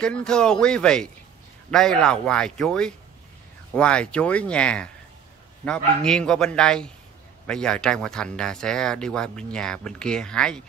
Kính thưa quý vị, đây là hoài chuối, hoài chuối nhà, nó bị nghiêng qua bên đây. Bây giờ Trang Hòa Thành sẽ đi qua bên nhà bên kia hái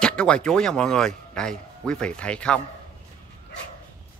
chặt cái hoài chuối nha mọi người. Đây, quý vị thấy không?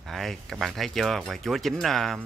Đây, các bạn thấy chưa? Hoài chuối chính uh, à,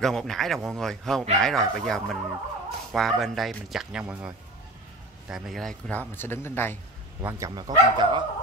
gần một nải rồi mọi người, hơn một nải rồi. Bây giờ mình qua bên đây mình chặt nha mọi người. Tại vì đây đó mình sẽ đứng đến đây. Quan trọng là có con chó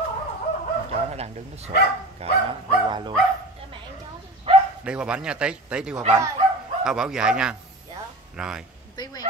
con chó nó đang đứng nó sủa nó đi qua luôn. Đi qua bánh nha tí tí đi qua bánh. Tao bảo vệ nha. Rồi. Tí quen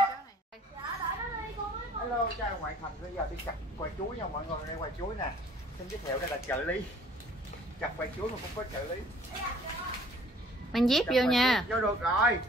hello ngoại thành bây giờ đi chặt quài chuối nha mọi người đây quài chuối nè. Xin giới thiệu đây là trợ lý. Chặt quài chuối mà cũng có trợ lý. Mang dép vô nha. vô được rồi.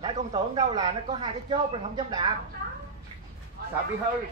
Nãy con tưởng đâu là nó có hai cái chốt nên không dám đạp. Sợ bị hư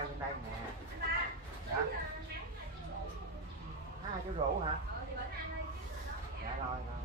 Sẽ trên đây nè. Dạ. Hai chú rượu hả? Dạ rồi rồi.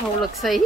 Hồ lực sĩ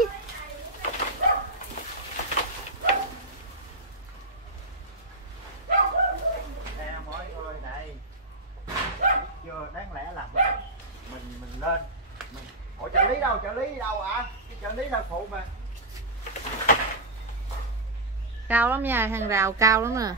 nè mọi người này Biết chưa đáng lẽ là mình mình mình lên mình ủa trợ lý đâu trợ lý đi đâu ạ cái trợ lý đâu phụ mà. Cao lắm nha hàng rào cao lắm nè.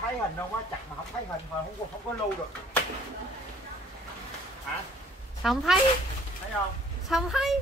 Thấy hình đâu quá chặt mà không thấy hình mà không có- không có lưu được. Hả? Không thấy. Thấy không? Sao không thấy?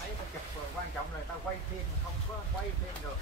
Thấy tao chụp quan trọng là tao quay phim không có quay phim được.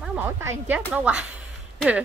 Má mỗi tay chết nó hoài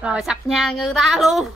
rồi sập nhà người ta luôn.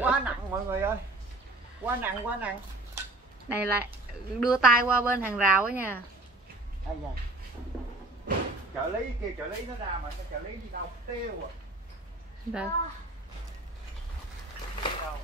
Quá nặng mọi người ơi. Quá nặng quá nặng. Này là đưa tay qua bên hàng rào á nha. Đây nha trợ lý kia trợ lý nó ra mà trợ lý đi đâu? Tiêu à. Đây. Đi đâu?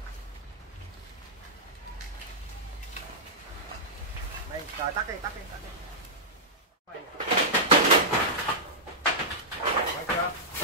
Đây rồi tắt đi tắt đi tắt đi.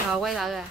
Rồi quay lại rồi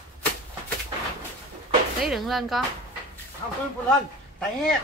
tí đừng lên con. Không tôi phụ lên. Té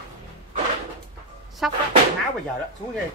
sốc á áo bây giờ đó xuống đi.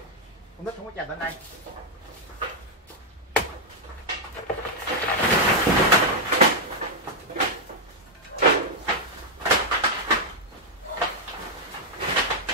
Con nít không có chèn lên đây.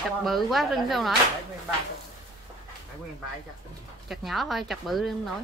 Chặt bự quá rinh sao nổi? chặt nhỏ thôi chặt bự không nổi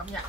lắm nha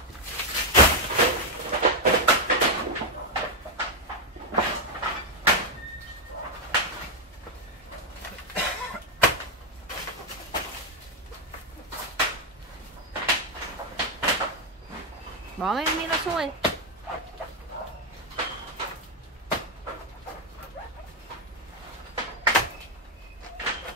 bỏ mấy miếng nó xuống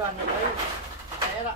lần này thấy té đó.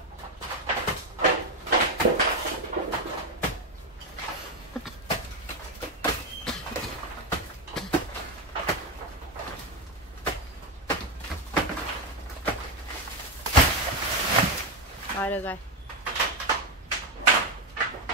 Rồi được rồi.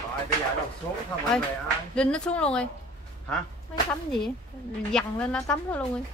Rồi bây giờ đâu xuống không mọi người ơi rinh nó xuống luôn đi hả? Mấy tấm gì? Dằn lên nó tấm nó luôn đi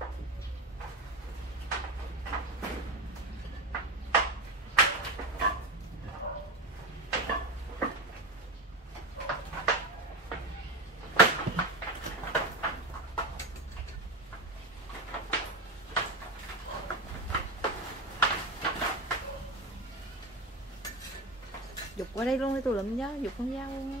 qua đây luôn đi tôi lụm giá dục con dao luôn á.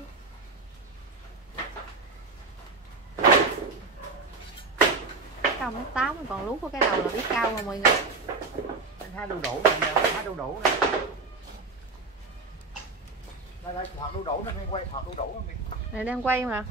cao mét tám còn lú có cái đầu là biết cao mà mọi người. Hai đu đủ nè hai đu đủ nè. Đây đây thọt đu đủ nó mới quay thọt đu đủ này đang quay mà.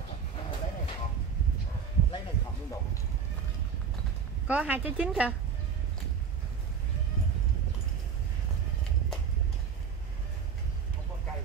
Lấy này thọt. Lấy này thọt đu đủ. Có hai trái chín kìa không có cây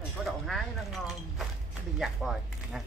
này có đậu hái nó ngon nó bị giặt rồi. Nè.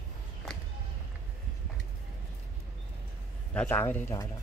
Đợi tao cái đi rồi đó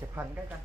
chụp hình cái coi.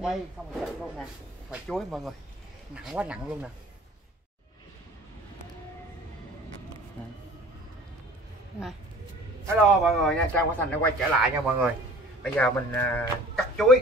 Quay xong rồi chụp luôn nè. Và chuối mọi người. Nặng quá nặng luôn nè. Rồi. hello mọi người nha trang quá thành đã quay trở lại nha mọi người. Bây giờ mình à, cắt chuối.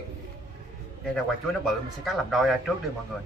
Đây là quả chuối nó bự mình sẽ cắt làm đôi ra trước đi mọi người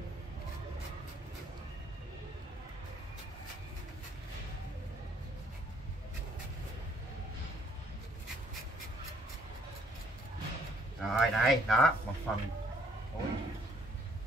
rồi đây đó một phần. Ui,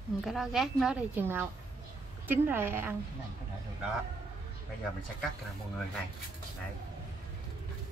Ừ, cái đó gác nó đi chừng nào. Chín rồi ăn. Đó. Bây giờ mình sẽ cắt cái này mọi người này. Đây.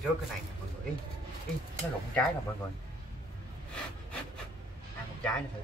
Trước cái này nè mọi người. Ý, ý, nó rụng trái rồi mọi người. Ăn một trái nó thử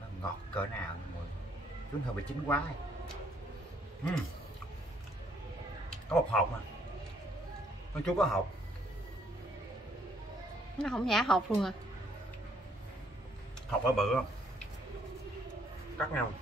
nó ngọt cỡ nào nè mọi người. Chú hơi bị chín quá. Uhm. có một hộp mà. Con chú có hộp nó không nhả hộp luôn à. Hộp ở bự không? Cắt nhau.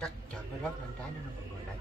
Cắt trời nó rớt lên trái nó, mọi người đây.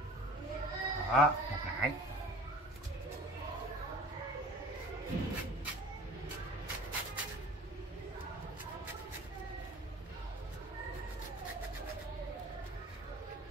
Đó, một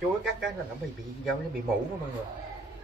chuối cắt cái là nó bị bị do nó bị mũ đó mọi người.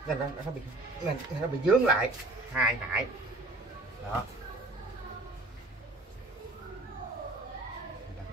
Nên nó, nó bị nên nó bị dướng lại hai nại. Đó.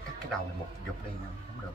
Cắt cái đầu này một dục đi nè không được.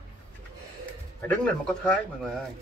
Phải đứng lên mới có thế mọi người ơi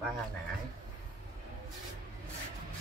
ba nải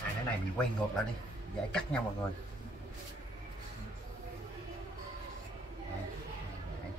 hai cái này mình quay ngược lại đi cắt nhau mọi người. Đây, đây.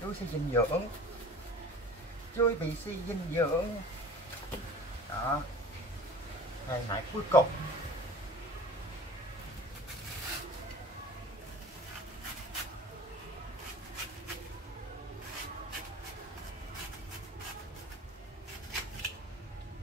chuối suy dinh dưỡng. Chuối bị suy dinh dưỡng. Đó. Hai nải cuối cùng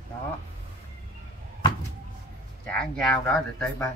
đó chả ăn dao đó để tới ba.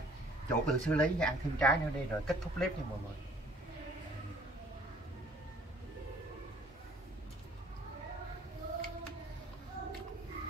Chủ tự xử lý ăn thêm trái nữa đi rồi kết thúc clip nha mọi người.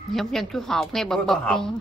Giống như chú hộp ngay bập bập luôn.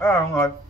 Đó mọi người